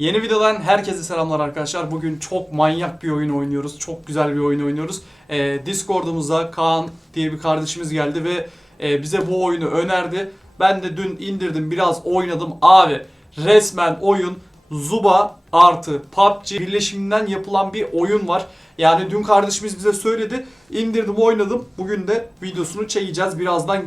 Yeni videodan herkese selamlar arkadaşlar. Bugün çok manyak bir oyun oynuyoruz. Çok güzel bir oyun oynuyoruz. Ee, Discord'umuza Kaan diye bir kardeşimiz geldi ve e, bize bu oyunu önerdi. Ben de dün indirdim biraz oynadım. Abi resmen oyun Zuba artı PUBG birleşiminden yapılan bir oyun var. Yani dün kardeşimiz bize söyledi. İndirdim oynadım. Bugün de videosunu çekeceğiz. Birazdan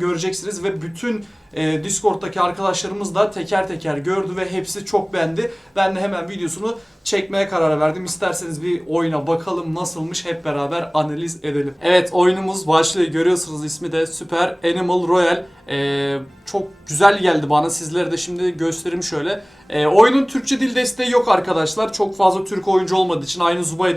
göreceksiniz ve bütün e, Discord'daki arkadaşlarımız da teker teker gördü ve hepsi çok beğendi. Ben de hemen videosunu çekmeye karar verdim. İsterseniz bir oyuna bakalım nasılmış hep beraber analiz edelim. Evet oyunumuz başlıyor. Görüyorsunuz ismi de Super Animal Royal. E, çok güzel geldi bana. Sizlere de şimdi göstereyim şöyle. E, oyunun Türkçe dil desteği yok arkadaşlar. Çok fazla Türk oyuncu olmadığı için aynı Zuba'ya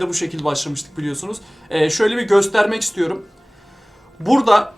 da bu şekilde başlamıştık biliyorsunuz. E, şöyle bir göstermek istiyorum. Burada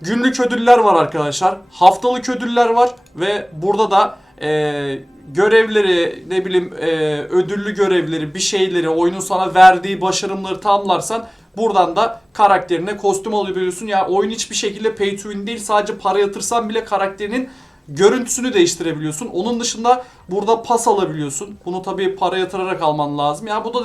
günlük ödüller var arkadaşlar. Haftalık ödüller var ve burada da e, görevleri ne bileyim e, ödüllü görevleri bir şeyleri oyunun sana verdiği başarımları tamamlarsan buradan da karakterine kostüm alabiliyorsun. Yani oyun hiçbir şekilde pay to win değil sadece para yatırsan bile karakterinin görüntüsünü değiştirebiliyorsun. Onun dışında burada pas alabiliyorsun. Bunu tabii para yatırarak alman lazım. Yani bu da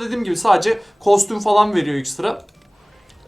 dediğim gibi sadece kostüm falan veriyor ekstra.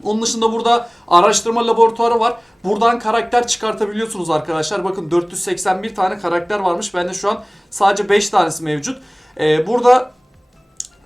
Onun dışında burada araştırma laboratuvarı var. Buradan karakter çıkartabiliyorsunuz arkadaşlar. Bakın 481 tane karakter varmış. Bende şu an sadece 5 tanesi mevcut. Ee, burada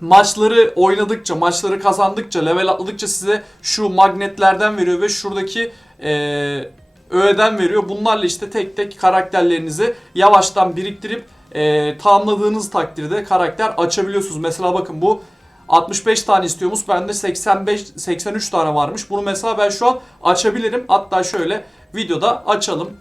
maçları oynadıkça, maçları kazandıkça, level atladıkça size şu magnetlerden veriyor ve şuradaki ee, öğeden veriyor. Bunlarla işte tek tek karakterlerinizi yavaştan biriktirip ee, tamamladığınız takdirde karakter açabiliyorsunuz. Mesela bakın bu 65 tane istiyormuş. Bende 85 83 tane varmış. Bunu mesela ben şu an açabilirim. Hatta şöyle videoda açalım.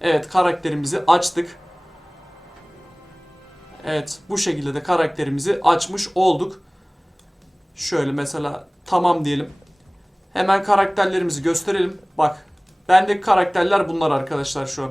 Evet karakterimizi açtık. Evet bu şekilde de karakterimizi açmış olduk. Şöyle mesela tamam diyelim. Hemen karakterlerimizi gösterelim. Bak bendeki karakterler bunlar arkadaşlar şu an.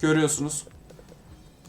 Görüyorsunuz.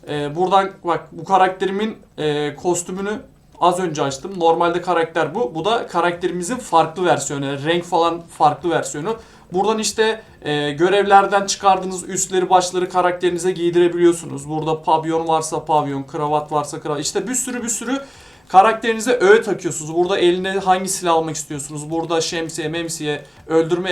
Ee, buradan bak bu karakterimin e, kostümünü az önce açtım. Normalde karakter bu. Bu da karakterimizin farklı versiyonu. Renk falan farklı versiyonu. Buradan işte e, görevlerden çıkardığınız üstleri başları karakterinize giydirebiliyorsunuz. Burada pavyon varsa pavyon, kravat varsa kravat. İşte bir sürü bir sürü karakterinize öğe takıyorsunuz. Burada eline hangi silah almak istiyorsunuz. Burada şemsiye, memsiye, öldürme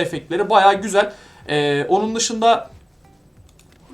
efektleri baya güzel. E, onun dışında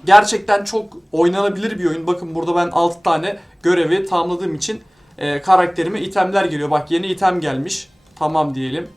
gerçekten çok oynanabilir bir oyun. Bakın burada ben 6 tane görevi tamamladığım için e, karakterime itemler geliyor. Bak yeni item gelmiş. Tamam diyelim.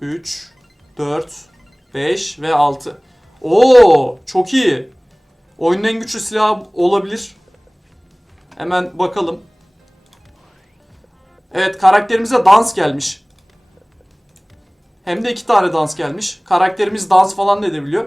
3, 4, 5 ve 6. Oo çok iyi. Oyunun en güçlü silahı olabilir. Hemen bakalım. Evet karakterimize dans gelmiş. Hem de iki tane dans gelmiş. Karakterimiz dans falan da edebiliyor.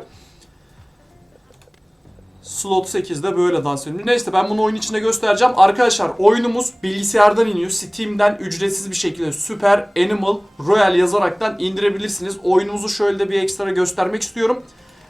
Slot 8'de böyle dans ediyor. Neyse ben bunu oyun içinde göstereceğim. Arkadaşlar oyunumuz bilgisayardan iniyor. Steam'den ücretsiz bir şekilde Super Animal Royal yazaraktan indirebilirsiniz. Oyunumuzu şöyle de bir ekstra göstermek istiyorum.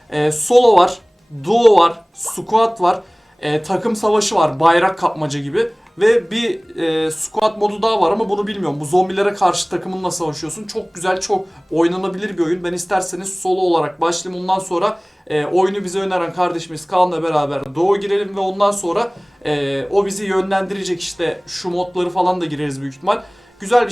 Ee, solo var, duo var, squad var, e, takım savaşı var, bayrak kapmaca gibi. Ve bir e, squad modu daha var ama bunu bilmiyorum. Bu zombilere karşı takımınla savaşıyorsun. Çok güzel, çok oynanabilir bir oyun. Ben isterseniz solo olarak başlayayım. Ondan sonra e, oyunu bize öneren kardeşimiz Kaan'la beraber Doğu girelim ve ondan sonra e, o bizi yönlendirecek işte şu modları falan da gireriz büyük ihtimal. Güzel bir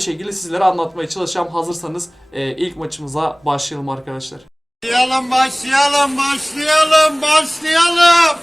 şekilde sizlere anlatmaya çalışacağım. Hazırsanız e, ilk maçımıza başlayalım arkadaşlar. Başlayalım, başlayalım, başlayalım, başlayalım.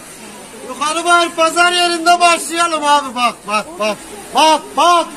Var pazar yerinde başlayalım abi bak bak bak. Bak bak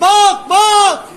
bak bak.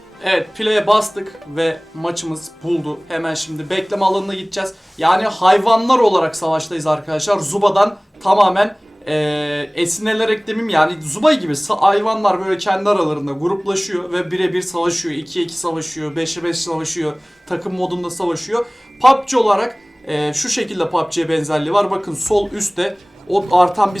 Evet play'e bastık ve maçımız buldu. Hemen şimdi bekleme alanına gideceğiz. Yani hayvanlar olarak savaştayız arkadaşlar. Zuba'dan tamamen eee esinlenerek demeyeyim yani Zuba gibi hayvanlar böyle kendi aralarında gruplaşıyor ve birebir savaşıyor. 2'ye 2 savaşıyor, 5'e 5 savaşıyor, takım modunda savaşıyor. PUBG olarak eee, şu şekilde PUBG'ye benzerliği var. Bakın sol üstte o artan bir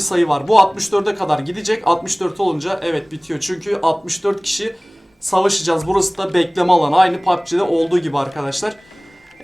sayı var. Bu 64'e kadar gidecek. 64 olunca evet bitiyor. Çünkü 64 kişi savaşacağız. Burası da bekleme alanı. Aynı PUBG'de olduğu gibi arkadaşlar.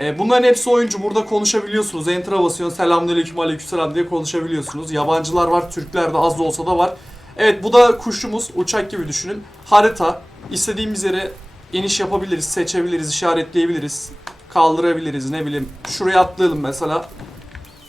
Ee, bunların hepsi oyuncu. Burada konuşabiliyorsunuz. Enter'a basıyorsun. Selamünaleyküm aleykümselam diye konuşabiliyorsunuz. Yabancılar var. Türkler de az da olsa da var. Evet bu da kuşumuz. Uçak gibi düşünün. Harita. İstediğimiz yere iniş yapabiliriz. Seçebiliriz. işaretleyebiliriz. Kaldırabiliriz. Ne bileyim. Şuraya atlayalım mesela.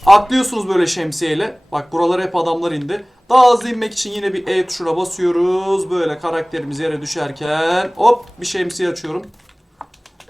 Atlıyorsunuz böyle şemsiyeyle. Bak buralara hep adamlar indi. Daha hızlı inmek için yine bir E tuşuna basıyoruz. Böyle karakterimiz yere düşerken hop bir şemsiye açıyorum.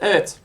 Evet.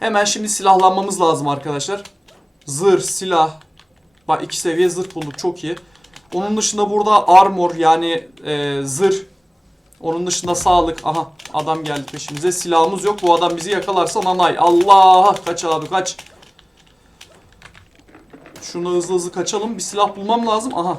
Hemen şimdi silahlanmamız lazım arkadaşlar. Zırh, silah. Bak iki seviye zırh bulduk çok iyi. Onun dışında burada armor yani e, zırh. Onun dışında sağlık. Aha adam geldi peşimize. Silahımız yok. Bu adam bizi yakalarsa nanay. Allah kaç abi kaç. Şunu hızlı hızlı kaçalım. Bir silah bulmam lazım. Aha.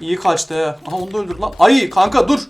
İyi kaçtı he. Aha onu da öldür lan. Ay kanka dur.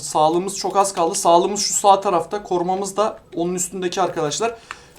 Sağlığımız çok az kaldı. Sağlığımız şu sağ tarafta. Korumamız da onun üstündeki arkadaşlar.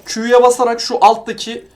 Q'ya basarak şu alttaki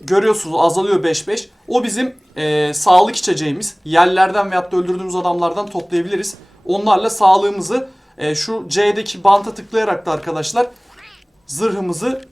görüyorsunuz azalıyor 5-5. O bizim eee, sağlık içeceğimiz. Yerlerden veyahut da öldürdüğümüz adamlardan toplayabiliriz. Onlarla sağlığımızı eee, şu C'deki banta tıklayarak da arkadaşlar zırhımızı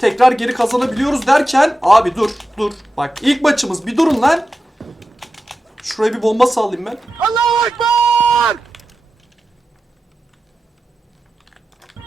tekrar geri kazanabiliyoruz derken abi dur dur bak ilk maçımız bir durun lan. Şuraya bir bomba sallayayım ben. Allahu Ekber!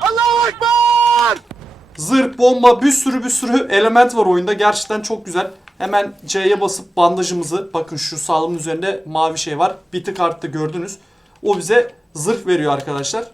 Allahu Ekber! Zırh, bomba bir sürü bir sürü element var oyunda. Gerçekten çok güzel. Hemen C'ye basıp bandajımızı bakın şu sağlığın üzerinde mavi şey var. Bir tık arttı gördünüz. O bize zırh veriyor arkadaşlar.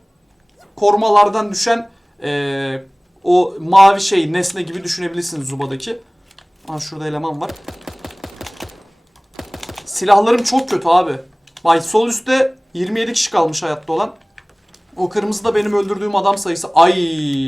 Korumalardan düşen eee, o mavi şey nesne gibi düşünebilirsiniz Zuba'daki. Aa şurada eleman var. Silahlarım çok kötü abi. Bak sol üstte 27 kişi kalmış hayatta olan. O kırmızı da benim öldürdüğüm adam sayısı. Ay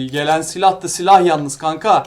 gelen silah da silah yalnız kanka.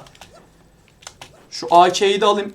Şu AK'yi de alayım.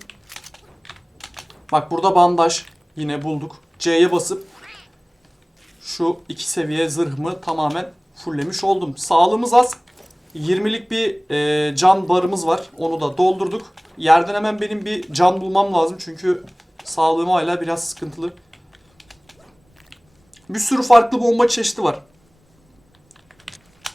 Bak burada bandaj. Yine bulduk. C'ye basıp şu iki seviye zırhımı tamamen fulllemiş oldum. Sağlığımız az. 20'lik bir e, can barımız var. Onu da doldurduk. Yerden hemen benim bir can bulmam lazım. Çünkü sağlığım hala biraz sıkıntılı. Bir sürü farklı bomba çeşidi var.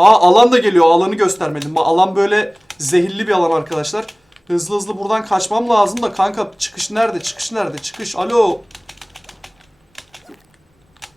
Aa alan da geliyor. Alanı göstermedim. Alan böyle zehirli bir alan arkadaşlar. Hızlı hızlı buradan kaçmam lazım da kanka çıkış nerede? Çıkış nerede? Çıkış. Alo.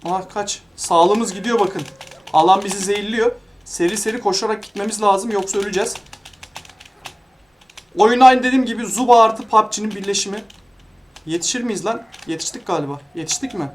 Aa kaç. Sağlığımız gidiyor bakın. Alan bizi zehirliyor. Seri seri koşarak gitmemiz lazım yoksa öleceğiz. Oyun aynı dediğim gibi Zuba artı PUBG'nin birleşimi. Yetişir miyiz lan? Yetiştik galiba. Yetiştik mi?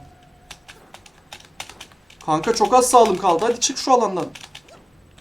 Kanka çok az sağlığım kaldı. Hadi çık şu alandan.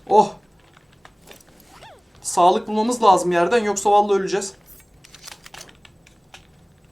Oh. Sağlık bulmamız lazım yerden yoksa vallahi öleceğiz.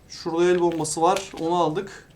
Şurada el bombası var. Onu aldık.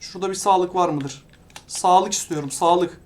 Şurada bir sağlık var mıdır? Sağlık istiyorum. Sağlık.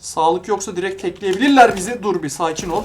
Sağlık yoksa direkt tekleyebilirler bizi. Dur bir sakin ol.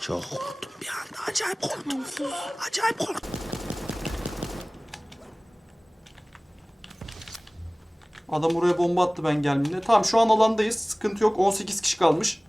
Çok korktum bir anda. Acayip korktum. Acayip korktum. Adam oraya bomba attı ben geldiğimde. Tamam şu an alandayız. Sıkıntı yok. 18 kişi kalmış.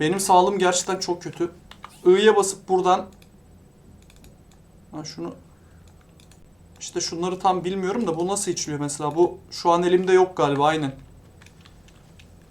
Benim sağlığım gerçekten çok kötü. I'ya basıp buradan ha şunu işte şunları tam bilmiyorum da bu nasıl içiliyor mesela. Bu şu an elimde yok galiba aynen.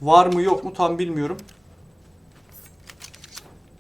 Var mı yok mu tam bilmiyorum.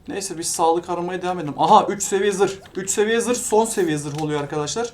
Neyse biz sağlık aramaya devam edelim. Aha 3 seviye zırh. 3 seviye zırh son seviye zırh oluyor arkadaşlar.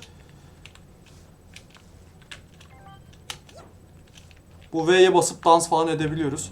Bu V'ye basıp dans falan edebiliyoruz.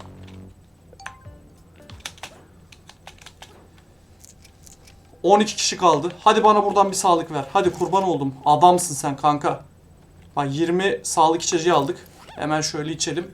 ...12 kişi kaldı. Hadi bana buradan bir sağlık ver. Hadi kurban oldum. Adamsın sen kanka. Bak 20 sağlık içeceği aldık. Hemen şöyle içelim.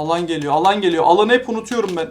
Alan geliyor, alan geliyor. Alanı hep unutuyorum ben.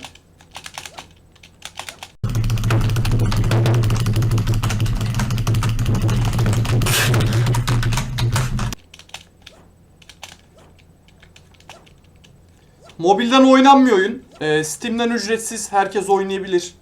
Mobilden oynanmıyor oyun. Ee, Steam'den ücretsiz. Herkes oynayabilir.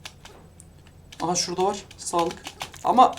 Aha şurada var. Sağlık. Ama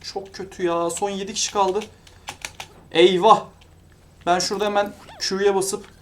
çok kötü ya. Son 7 kişi kaldı. Eyvah. Ben şurada hemen Q'ya basıp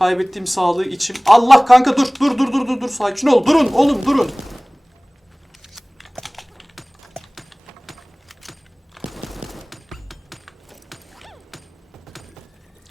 kaybettiğim sağlığı içim. Allah kanka dur dur dur dur dur dur sakin ol. Durun oğlum durun.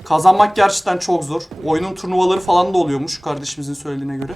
Kazanmak gerçekten çok zor. Oyunun turnuvaları falan da oluyormuş kardeşimizin söylediğine göre.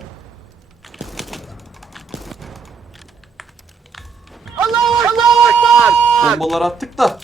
Bombalar attık da.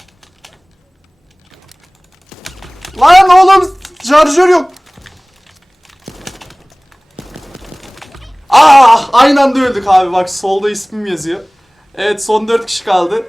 Lan oğlum şarjör yok. Ah aynı anda öldük abi bak solda ismim yazıyor. Evet son 4 kişi kaldı.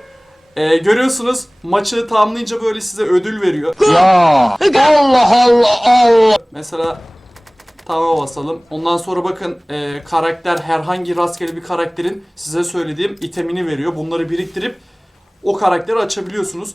Ee, görüyorsunuz maçı tamamlayınca böyle size ödül veriyor. Ya Allah Allah Allah. Mesela tava basalım. Ondan sonra bakın e, karakter herhangi rastgele bir karakterin size söylediğim itemini veriyor. Bunları biriktirip o karakteri açabiliyorsunuz.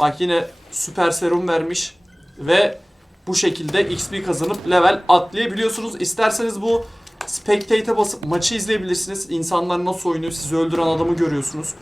Bak yine süper serum vermiş ve bu şekilde XP kazanıp level atlayabiliyorsunuz. İsterseniz bu spectate'e basıp maçı izleyebilirsiniz. İnsanlar nasıl oynuyor, sizi öldüren adamı görüyorsunuz.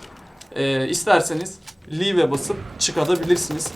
E, isterseniz leave'e basıp çıkabilirsiniz.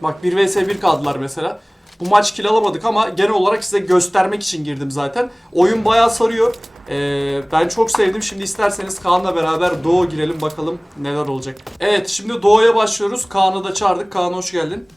Bak 1 vs 1 kaldılar mesela. Bu maç kill alamadık ama genel olarak size göstermek için girdim zaten. Oyun bayağı sarıyor. Ee, ben çok sevdim. Şimdi isterseniz Kaan'la beraber Doğu girelim bakalım neler olacak. Evet şimdi Doğu'ya başlıyoruz. Kaan'ı da çağırdık. Kaan hoş geldin.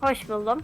Hoş buldum.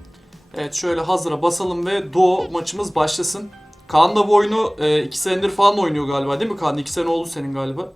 Evet şöyle hazıra basalım ve Doğu maçımız başlasın. Kaan da bu oyunu 2 senedir falan oynuyor galiba değil mi Kaan? 2 sene oldu senin galiba.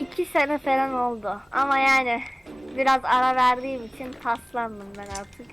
İki sene falan oldu. Ama yani biraz ara verdiğim için paslandım ben artık.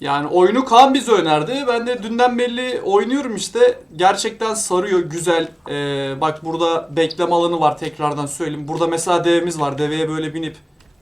Yani oyunu Kaan bize önerdi. Ben de dünden belli oynuyorum işte. Gerçekten sarıyor, güzel. Ee, bak burada bekleme alanı var tekrardan söyleyeyim. Burada mesela devemiz var. Deveye böyle binip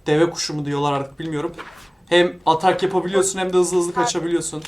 deve kuşu mu diyorlar artık bilmiyorum. Hem atak yapabiliyorsun hem de hızlı hızlı kaçabiliyorsun.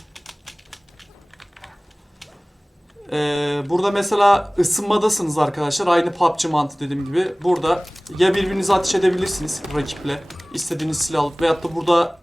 Ee, burada mesela ısınmadasınız arkadaşlar. Aynı PUBG mantığı dediğim gibi. Burada ya birbirinizi ateş edebilirsiniz rakiple. istediğiniz silah alıp veyahut da burada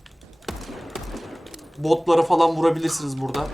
botlara falan vurabilirsiniz burada.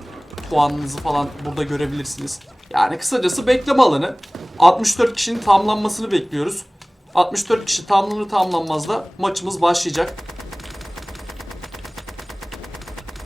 Puanınızı falan burada görebilirsiniz. Yani kısacası bekleme alanı. 64 kişinin tamamlanmasını bekliyoruz. 64 kişi tamamlanır tamamlanmaz da maçımız başlayacak.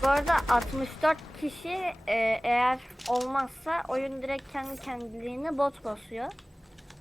Bu arada 64 kişi e, eğer olmazsa oyun direkt kendi kendiliğine bot basıyor.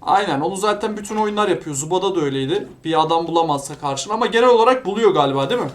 Aynen onu zaten bütün oyunlar yapıyor. Zuba'da da öyleydi. Bir adam bulamazsa karşına ama genel olarak buluyor galiba değil mi?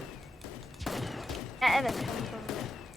Ya, evet.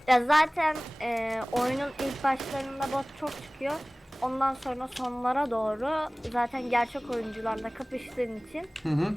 Ya zaten e, oyunun ilk başlarında bot çok çıkıyor. Ondan sonra sonlara doğru zaten gerçek oyuncularla kapıştığın için Hı hı.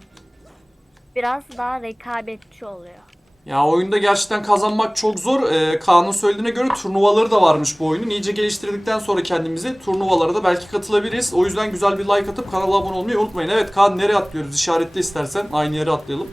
biraz daha rekabetçi oluyor. Ya oyunda gerçekten kazanmak çok zor. Ee, Kaan'ın söylediğine göre turnuvaları da varmış bu oyunun. İyice geliştirdikten sonra kendimizi turnuvalara da belki katılabiliriz. O yüzden güzel bir like atıp kanala abone olmayı unutmayın. Evet Kaan nereye atlıyoruz? İşaretle istersen aynı yere atlayalım.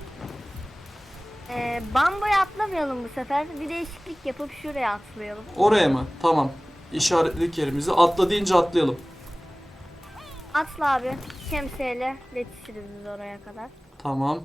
E, Bambo'ya atlamayalım bu sefer. Bir değişiklik yapıp şuraya atlayalım. Oraya mı? Tamam. İşaretledik yerimizi. Atla deyince atlayalım. Atla abi. Şemsiyeyle yetişiriz biz oraya kadar. Tamam.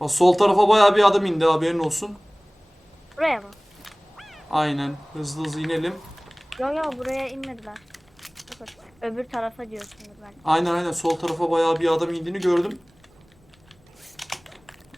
O sol tarafa bayağı bir adam indi haberin olsun. Buraya mı? Aynen. Hızlı hızlı inelim. Yo yo buraya inmediler. Yok. Öbür tarafa diyorsunuz ben. Aynen aynen sol tarafa bayağı bir adam indiğini gördüm.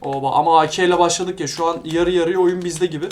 Oba ama AK ile başladık ya şu an yarı yarıya oyun bizde gibi.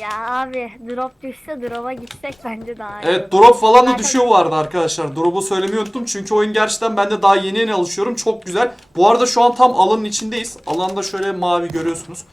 Ya abi drop düşse drop'a gitsek bence daha iyi. Evet drop falan da Zaten- düşüyor vardı arkadaşlar. Drop'u söylemeyi unuttum çünkü oyun gerçekten ben de daha yeni yeni alışıyorum. Çok güzel. Bu arada şu an tam alanın içindeyiz. Alanda şöyle mavi görüyorsunuz.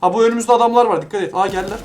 Ha bu önümüzde adamlar var dikkat et. Aa geldiler.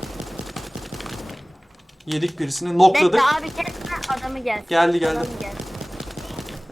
Yedik birisini. Nokladık. Bekle abi kesme adamı gelsin. Geldi, geldi. Adamı gelsin.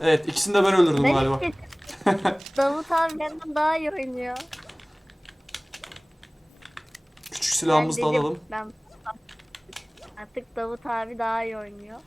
Evet ikisini de ben öldürdüm Ben galiba. hiç Davut abi benden daha iyi oynuyor. Silahımızı da dedim, alalım. Ben Artık Davut abi daha iyi oynuyor.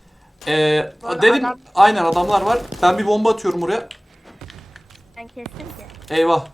Ee, dedim adam- aynen adamlar var. Ben bir bomba atıyorum buraya. Ben kestim ki. Eyvah.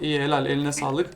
İyi helal eline sağlık.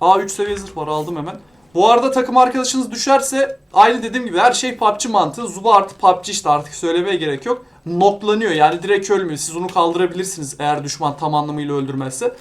Aa 3 seviye zırh var aldım hemen. Bu arada takım arkadaşınız düşerse aynı dediğim gibi her şey PUBG mantığı. Zuba artı PUBG işte artık söylemeye gerek yok. Noklanıyor yani direkt ölmüyor. Siz onu kaldırabilirsiniz eğer düşman tam anlamıyla öldürmezse.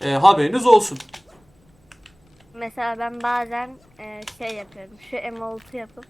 Ee, haberiniz olsun. Mesela ben bazen e, şey yapıyorum. Şu M6 yapıp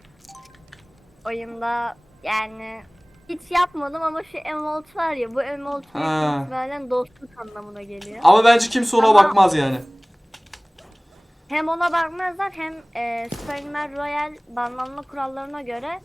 oyunda yani hiç yapmadım ama şu M6 var ya bu M6 Ha. itibaren dostluk anlamına geliyor. Ama bence kimse ona Ama- bakmaz yani. hem ona bakmazlar hem e, Superman Royal banlanma kurallarına göre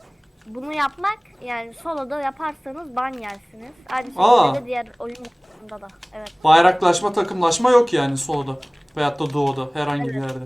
bunu yapmak yani soloda yaparsanız ban yersiniz. Aynı Aa. şekilde de diğer oyunlarda da. Evet. Bayraklaşma, takımlaşma yok yani soloda. Veyahut da doğuda herhangi bir yerde.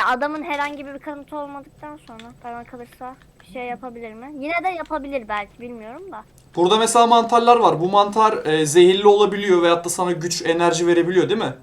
Ya Adamın herhangi bir kanıtı olmadıktan sonra bana kalırsa bir şey yapabilir mi? Yine de yapabilir belki bilmiyorum da. Burada mesela mantarlar var. Bu mantar e, zehirli olabiliyor veyahut da sana güç, enerji verebiliyor değil mi?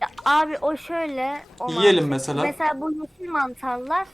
Ya abi o şöyle. O Yiyelim mesela. Mesela bu yeşil mantarlar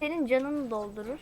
senin canını doldurur.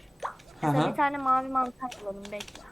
Hı Mesela hı. bir tane mavi mantar bulalım bekle.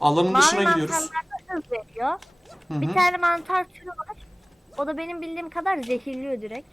Alanın dışına Mavi gidiyoruz. mantarlar da hız veriyor. Hı hı. Bir tane mantar türü var. O da benim bildiğim kadar zehirliyor direkt.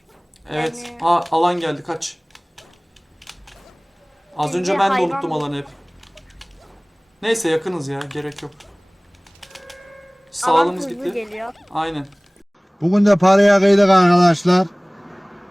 Evet. yani- Aa, alan geldi kaç. Az önce ben de hayvan unuttum alanı hep. Neyse yakınız ya gerek yok. Alan Sağlığımız hızlı gitti. geliyor. Aynen. Bugün de paraya kıydık arkadaşlar.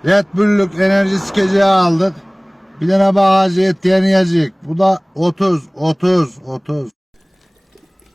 Red Bull'luk enerji skeci aldık. Bir tane bagajı et deneyecek. Bu da 30, 30, 30.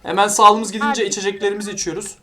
Hemen sağlığımız gidince Hadi. içeceklerimizi içiyoruz.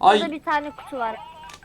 Burada Ay bir tane kutu var.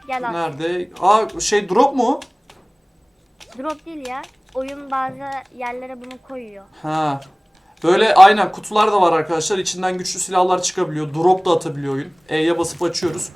Gel al. nerede? Aa şey drop mu? Drop değil ya. Oyun bazı yerlere bunu koyuyor. Ha. Böyle aynen kutular da var arkadaşlar. İçinden güçlü silahlar çıkabiliyor. Drop da atabiliyor oyun. E'ye basıp açıyoruz.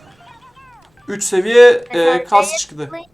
3 seviye e, kas çıktı. tıklayınca-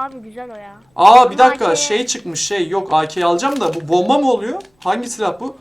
Abi güzel o ya. Aa bir dakika AK şey çıkmış şey yok AK'yi alacağım da bu bomba mı oluyor? Hangi silah bu?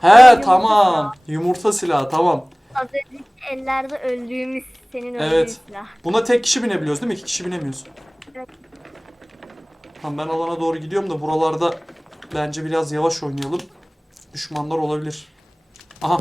He Yumurta tamam. Yumurta silahı tamam. Az önceki ellerde öldüğümüz senin öldüğün Evet. silah. Buna tek kişi binebiliyoruz değil mi? İki kişi binemiyoruz. Evet. Tamam ben alana doğru gidiyorum da buralarda bence biraz yavaş oynayalım. Düşmanlar olabilir. Aha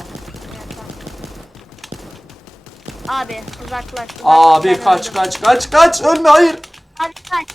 Abi uzaklaş. uzaklaş. abi kaç kaç kaç kaç ölme hayır. Hadi kaç.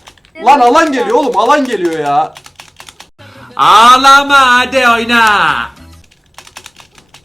Lan alan geliyor oğlum alan geliyor ya. Ağlama hadi oyna.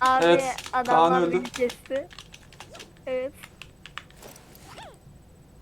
Abi Evet, Kaan adamlar öldü. beni kesti. Evet.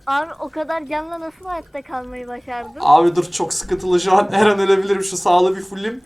Abi o kadar canla nasıl hayatta kalmayı başardın? Abi dur çok sıkıntılı şu an. Her an ölebilirim şu sağlı bir fullim.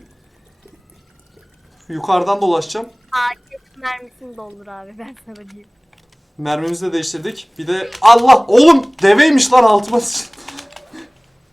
Yukarıdan dolaşacağım. AK mermisini doldur abi ben sana diyeyim. Mermimizi de değiştirdik. Bir de Allah oğlum deveymiş lan altıma sıç-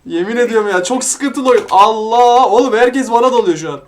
Yemin ediyorum ya çok sıkıntılı oyun. Allah oğlum herkes bana dalıyor şu an.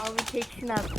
Abi çeksin artık.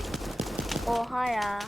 Oha ya.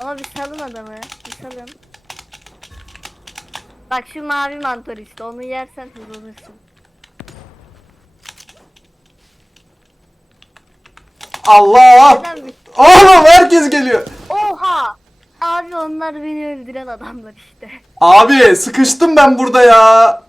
Ama bir salın adamı. Bir salın. Bak şu mavi mantar işte onu yersen hızlanırsın. Allah! Neden bir... Oğlum herkes geliyor. Oha! Abi onlar beni öldüren adamlar işte. Abi sıkıştım ben burada ya.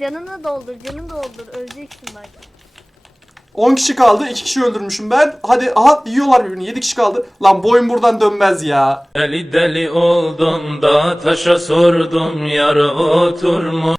Canını doldur, canını doldur. Öleceksin bak. 10 kişi kaldı. 2 kişi öldürmüşüm ben. Hadi aha yiyorlar birbirini. 7 kişi kaldı. Lan bu oyun buradan dönmez ya. Deli deli oldum da taşa sordum yarı oturma.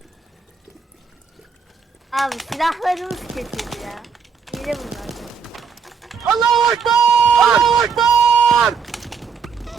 Abi silahlarımız kötüydü ya. Hile bunlar. Allahu Ekber! Allahu Ekber!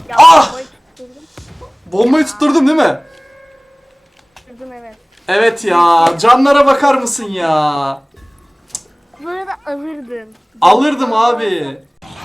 Ya Ah! bombayı tutturdum. Bombayı tutturdum değil mi? Tutturdum evet. Evet ya. Canlara bakar mısın ya? Bu arada alırdın. Alırdım abi.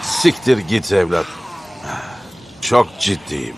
Siktir git evlat. Çok ciddiyim.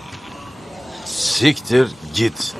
Siktir git.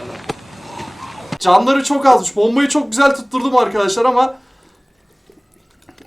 Canları çok azmış. Bombayı çok güzel tutturdum arkadaşlar ama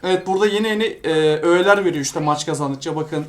Evet burada yeni yeni e, öğeler veriyor işte maç kazandıkça bakın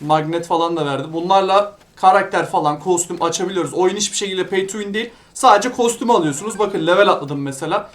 magnet falan da verdi. Bunlarla karakter falan kostüm açabiliyoruz. Oyun hiçbir şekilde pay to win değil. Sadece kostüm alıyorsunuz. Bakın level atladım mesela.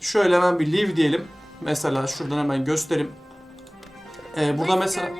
Şöyle hemen bir leave diyelim. Mesela şuradan hemen göstereyim. E, burada mesela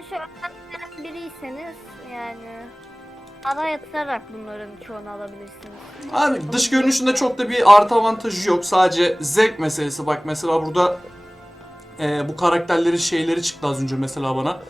biriyseniz yani yatırarak bunların çoğunu alabilirsiniz. Abi dış görünüşünde çok da bir artı avantajı yok. Sadece zevk meselesi. Bak mesela burada e, bu karakterlerin şeyleri çıktı az önce mesela bana.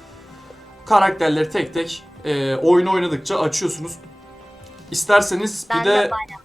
Karakterleri tek tek e, oyun oynadıkça açıyorsunuz. İsterseniz Ben bir de de, bayağı.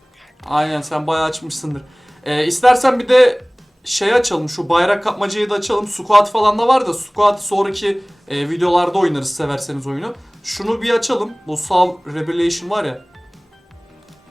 aynen sen bayağı açmışsındır. E, istersen bir de şey açalım şu bayrak kapmacayı da açalım. Squat falan da var da Squat sonraki e, videolarda oynarız severseniz oyunu. Şunu bir açalım. Bu Sav Revelation var ya.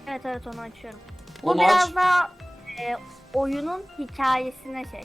Evet evet onu açıyorum. Bu Onu biraz aç. daha e, oyunun hikayesine şey.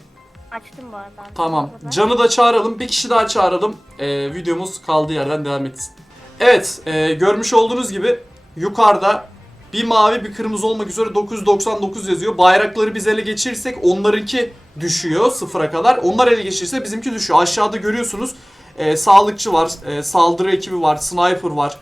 Açtım bu arada. Tamam. Burada. Can'ı da çağıralım. Bir kişi daha çağıralım. Ee, videomuz kaldığı yerden devam etsin. Evet. e, görmüş olduğunuz gibi yukarıda bir mavi bir kırmızı olmak üzere 999 yazıyor. Bayrakları biz ele geçirirsek onlarınki düşüyor sıfıra kadar. Onlar ele geçirirse bizimki düşüyor. Aşağıda görüyorsunuz e, sağlıkçı var, e, saldırı ekibi var, sniper var.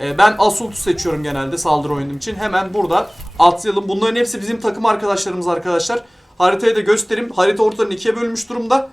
E, ben Assault'u seçiyorum genelde saldırı oyunum için. Hemen burada atlayalım. Bunların hepsi bizim takım arkadaşlarımız arkadaşlar. Haritayı da göstereyim. Harita ortadan ikiye bölünmüş durumda.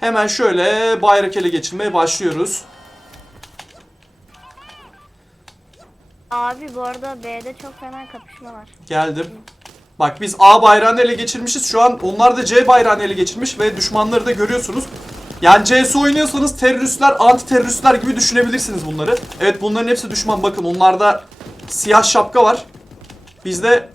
Hemen şöyle bayrak ele geçirmeye başlıyoruz. Abi bu arada B'de çok fena kapışma var. Geldim. Bak biz A bayrağını ele geçirmişiz. Şu an onlar da C bayrağını ele geçirmiş ve düşmanları da görüyorsunuz. Yani CS oynuyorsanız teröristler, anti teröristler gibi düşünebilirsiniz bunları. Evet bunların hepsi düşman. Bakın onlarda siyah şapka var. Bizde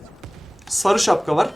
sarı şapka var.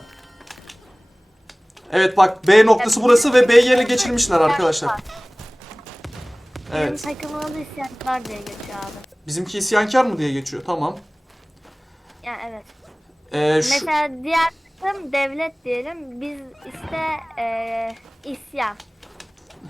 Evet bak B noktası burası ve B'yi ele geçirmişler arkadaşlar. Evet. Benim takımın adı isyancılar diye geçiyor abi. Bizimki isyankar mı diye geçiyor. Tamam. Yani evet. Ee, şu... Mesela diğer takım devlet diyelim. Biz işte eee isyan.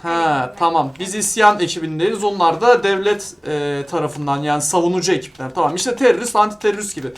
Ha tamam. Biz isyan ekibindeyiz. Onlar da devlet e, tarafından yani savunucu ekipler. Tamam işte terörist, anti terörist gibi.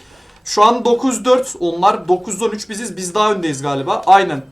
Şu an 9-4 onlar. 9-13 biziz. Biz daha öndeyiz galiba. Aynen.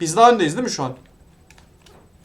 Biz daha öndeyiz değil mi şu an?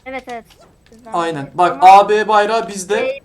Evet evet. Bizden Aynen. Bak Ama A, B bayrağı bizde.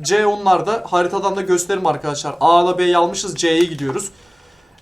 C onlarda. Haritadan da gösterim arkadaşlar. A ile B'yi almışız. C'ye gidiyoruz.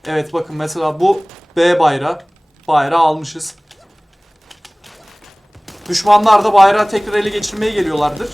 Evet bakın mesela bu B bayrağı. Bayrağı almışız. Düşmanlar da bayrağı tekrar ele geçirmeye geliyorlardır.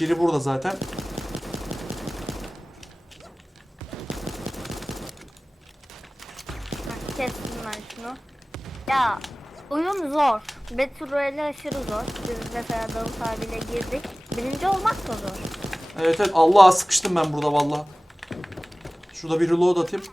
Biri burada zaten. Kestim ben şunu. Ya oyun zor. Battle Royale aşırı zor. Biz mesela Davut abiyle girdik. Birinci olmak da zor. Evet evet Allah'a sıkıştım ben burada valla. Şurada bir reload atayım.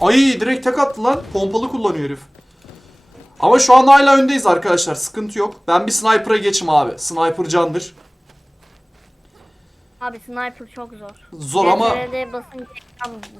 Ay direkt tek attı lan. Pompalı kullanıyor herif. Ama şu an hala öndeyiz arkadaşlar. Sıkıntı yok. Ben bir sniper'a geçim abi. Sniper candır. Abi sniper çok zor. Zor ama... Basınca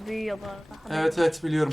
büyüyor bu arada. Evet evet biliyorum.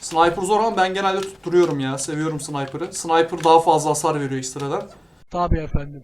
Sniper zor ama ben genelde tutturuyorum ya. Seviyorum sniper'ı. Sniper daha fazla hasar veriyor ekstradan. Tabii efendim.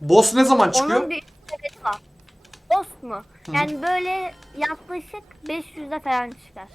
Boss ne zaman çıkıyor? Onun bir seviyesi var. Boss mu? Yani böyle yaklaşık 500'de falan çıkar.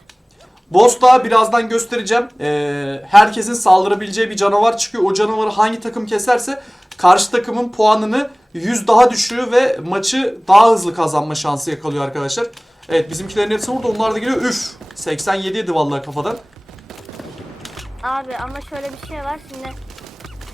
Boss da birazdan göstereceğim. Ee, herkesin saldırabileceği bir canavar çıkıyor. O canavarı hangi takım keserse karşı takımın puanını 100 daha düşürüyor ve maçı daha hızlı kazanma şansı yakalıyor arkadaşlar. Evet bizimkilerin hepsi burada. Onlar da geliyor. Üf! 87 yedi vallahi kafadan. Abi ama şöyle bir şey var şimdi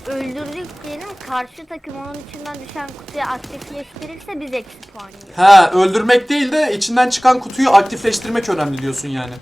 öldürdük diyelim karşı takım onun içinden düşen kutuyu aktifleştirirse biz eksi puan yiyoruz. He öldürmek değil de içinden çıkan kutuyu aktifleştirmek önemli diyorsun yani.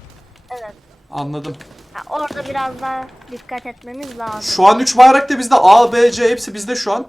Evet. Anladım. Ha, orada biraz daha dikkat etmemiz lazım. Şu an 3 bayrak da bizde. A, B, C hepsi bizde şu an.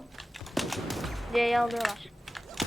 C'yi alıyorlar.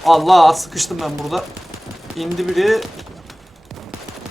Allah sıkıştım ben burada. İndi biri.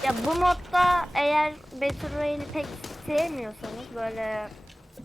Ya bu modda eğer Battle Royale'i pek sevmiyorsanız böyle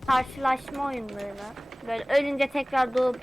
karşılaşma oyunlarını böyle ölünce tekrar doğup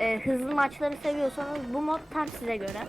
e, hızlı maçları seviyorsanız bu mod tam size göre.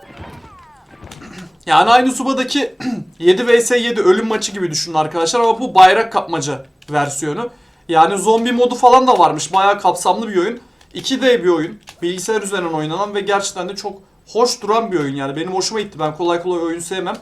Yani aynı Suba'daki 7 vs 7 ölüm maçı gibi düşünün arkadaşlar ama bu bayrak kapmaca versiyonu. Yani zombi modu falan da varmış. Bayağı kapsamlı bir oyun. 2D bir oyun. Bilgisayar üzerinden oynanan ve gerçekten de çok hoş duran bir oyun yani. Benim hoşuma gitti. Ben kolay kolay oyun sevmem.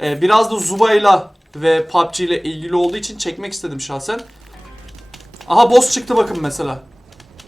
Ee, biraz da Zuba'yla ve PUBG ile ilgili olduğu için çekmek istedim şahsen. Aha boss çıktı bakın mesela.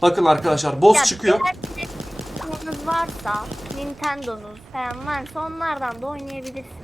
Bakın arkadaşlar boss Ya çıkıyor. eğer telefonunuz varsa, Nintendo'nuz falan varsa onlardan da oynayabilirsiniz.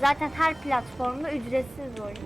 Zaten her platformda ücretsiz oyun.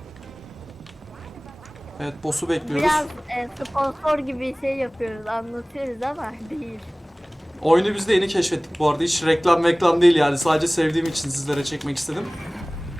Evet boss'u bekliyoruz. Biraz e, sponsor gibi şey yapıyoruz, anlatıyoruz ama değil. Oyunu biz de yeni keşfettik bu arada. Hiç reklam reklam değil yani. Sadece sevdiğim için sizlere çekmek istedim.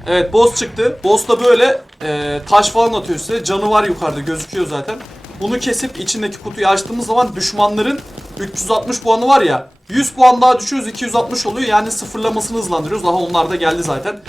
Evet boss çıktı. Boss da böyle e, taş falan atıyor size. Canı var yukarıda gözüküyor zaten. Bunu kesip içindeki kutuyu açtığımız zaman düşmanların 360 puanı var ya. 100 puan daha düşüyoruz 260 oluyor. Yani sıfırlamasını hızlandırıyoruz. Daha onlar da geldi zaten.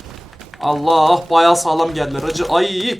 Allah bayağı sağlam geldiler. Acı ay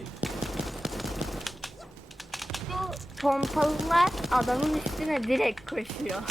Bu pompalılar adamın üstüne direkt koşuyor.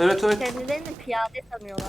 Evet evet. Kendilerini piyade sanıyorlar.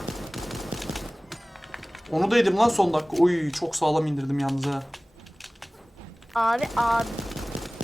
Onu da yedim lan son dakika. Oy çok sağlam indirdim yalnız ha. Abi A,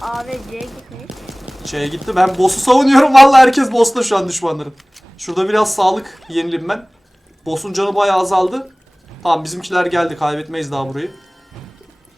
A ve C gitmiş. Şeye gitti. Ben boss'u savunuyorum. Vallahi herkes boss'ta şu an düşmanlarım. Şurada biraz sağlık yenileyim ben. Boss'un canı bayağı azaldı. Tamam bizimkiler geldi. Kaybetmeyiz daha burayı.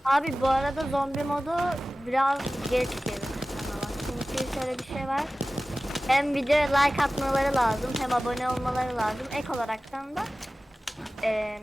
Abi bu arada zombi modu biraz geç gelir. Çünkü şöyle bir şey var. Hem videoya like atmaları lazım hem abone olmaları lazım. Ek olaraktan da eee,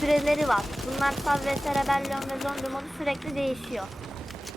süreleri var. Bunlar Sav ve Rebellion ve zombi modu sürekli değişiyor.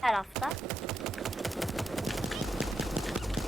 Her hafta.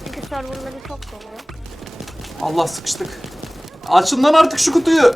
Çünkü serverları çok dolu. Allah sıkıştık. Açın lan artık şu kutuyu.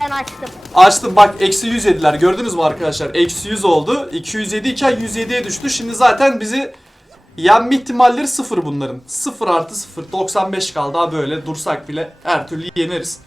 Ben açtım. Açtım bak eksi 100 yediler gördünüz mü arkadaşlar? Eksi 100 oldu. 207 iken 107'ye düştü. Şimdi zaten bizi yenme ihtimalleri sıfır bunların. 0 artı 0. 95 kaldı. Daha böyle dursak bile her türlü yeneriz.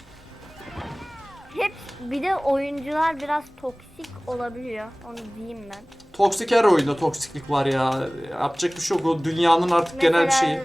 Hep bir de oyuncular biraz toksik olabiliyor. Onu diyeyim ben. Toksik her oyunda toksiklik var ya. Yapacak bir şey yok. O dünyanın artık genel bir şeyi.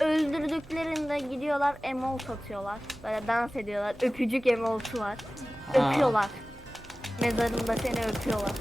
Öldürdüklerinde gidiyorlar emote atıyorlar. Böyle dans ediyorlar. Öpücük emote'u var. Ha. Öpüyorlar. Mezarında seni öpüyorlar.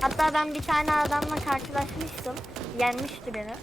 Hatta ben bir tane adamla karşılaşmıştım. Yenmişti beni.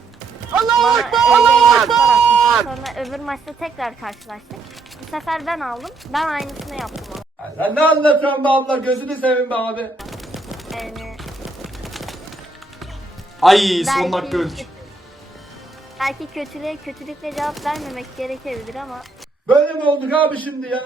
Bana öyle emote'lar atmıştı. Sonra öbür maçta tekrar karşılaştık. Bu sefer ben aldım. Ben aynısını yaptım ona. Sen ne anlatıyorsun be abla gözünü seveyim be abi Yani Ay son dakika öldük. belki kötülüğe kötülükle cevap vermemek gerekebilir ama Böyle mi olduk abi şimdi ya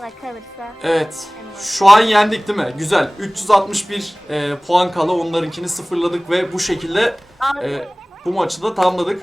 bana kalırsa Evet. Şu an yendik değil mi? Güzel. 361 e, puan kala onlarınkini sıfırladık ve bu şekilde e, bu maçı da tamamladık.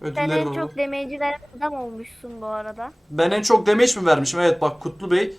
sen Ödülleri en de çok oldu. damage'i veren adam olmuşsun bu arada. Ben en çok damage mi vermişim? Evet bak Kutlu Bey.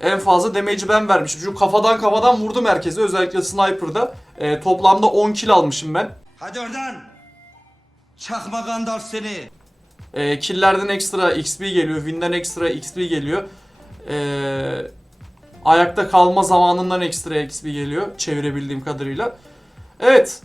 En fazla damage'i ben vermişim. Şu kafadan kafadan vurdum herkese. Özellikle Sniper'da. E, toplamda 10 kill almışım ben. Hadi oradan. Çakma Gandalf seni. E, kill'lerden ekstra XP geliyor. Win'den ekstra XP geliyor. E, ayakta kalma zamanından ekstra XP geliyor. Çevirebildiğim kadarıyla. Evet.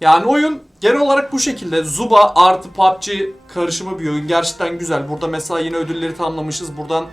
Yani oyun genel olarak bu şekilde. Zuba artı PUBG karışımı bir oyun. Gerçekten güzel. Burada mesela yine ödülleri tamamlamışız. Buradan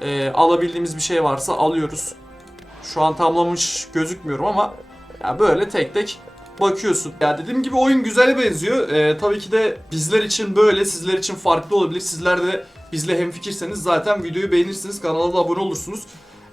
e, alabildiğimiz bir şey varsa alıyoruz. Şu an tamamlamış gözükmüyorum ama ya böyle tek tek bakıyorsun. Ya dediğim gibi oyun güzel benziyor. Ee, tabii ki de bizler için böyle, sizler için farklı olabilir. Sizler de bizle hemfikirseniz zaten videoyu beğenirsiniz, kanala da abone olursunuz.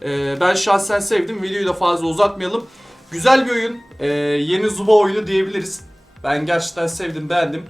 Ee, ben şahsen sevdim. Videoyu da fazla uzatmayalım. Güzel bir oyun. Ee, yeni Zuba oyunu diyebiliriz. Ben gerçekten sevdim, beğendim.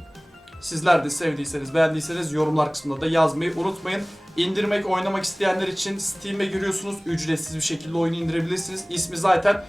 Sizler de sevdiyseniz, beğendiyseniz yorumlar kısmında da yazmayı unutmayın. İndirmek, oynamak isteyenler için Steam'e giriyorsunuz. Ücretsiz bir şekilde oyunu indirebilirsiniz. İsmi zaten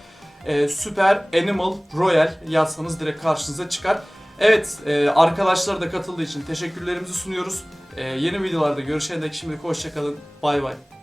e, Super Animal Royal yazsanız direkt karşınıza çıkar. Evet, e, arkadaşlar da katıldığı için teşekkürlerimizi sunuyoruz. E, yeni videolarda görüşene dek şimdilik hoşçakalın. Bay bay.